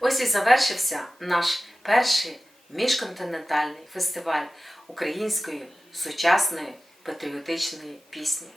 Ось і завершився наш перший міжконтинентальний фестиваль української сучасної патріотичної пісні.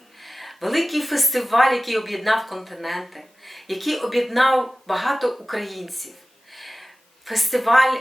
Великий фестиваль, який об'єднав континенти, який об'єднав багато українців. Фестиваль,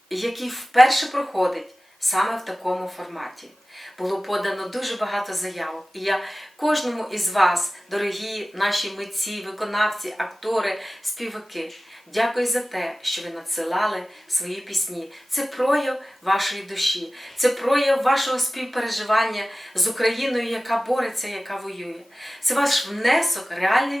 який вперше проходить саме в такому форматі. Було подано дуже багато заявок. І я кожному із вас, дорогі наші митці, виконавці, актори, співаки, дякую за те, що ви надсилали свої пісні. Це прояв вашої душі, це прояв вашого співпереживання з Україною, яка бореться, яка воює. Це ваш внесок, реальний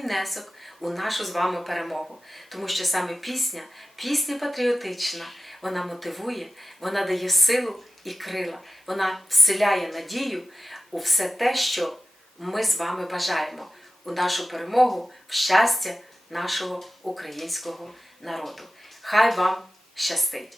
внесок у нашу з вами перемогу. Тому що саме пісня, пісня патріотична, вона мотивує, вона дає силу і крила, вона вселяє надію у все те, що ми з вами бажаємо, у нашу перемогу, в щастя нашого українського народу. Хай вам щастить!